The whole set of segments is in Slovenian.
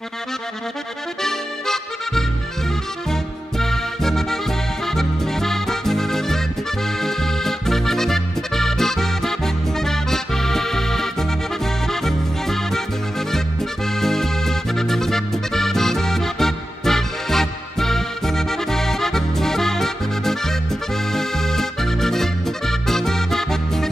Iz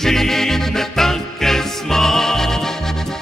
družine take smo,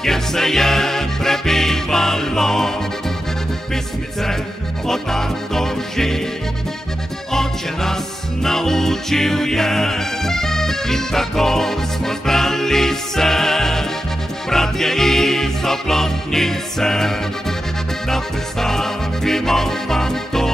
kjer se je prebivalo, pismice od do že, oče nas naučil je. In tako smo zbrali se, bratje iz oplotnice, da predstavimo vam to,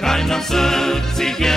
kaj nam v srcih je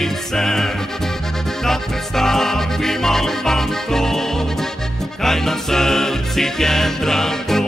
oplotnice, da predstavimo vam to, kaj nam v srcih je drago.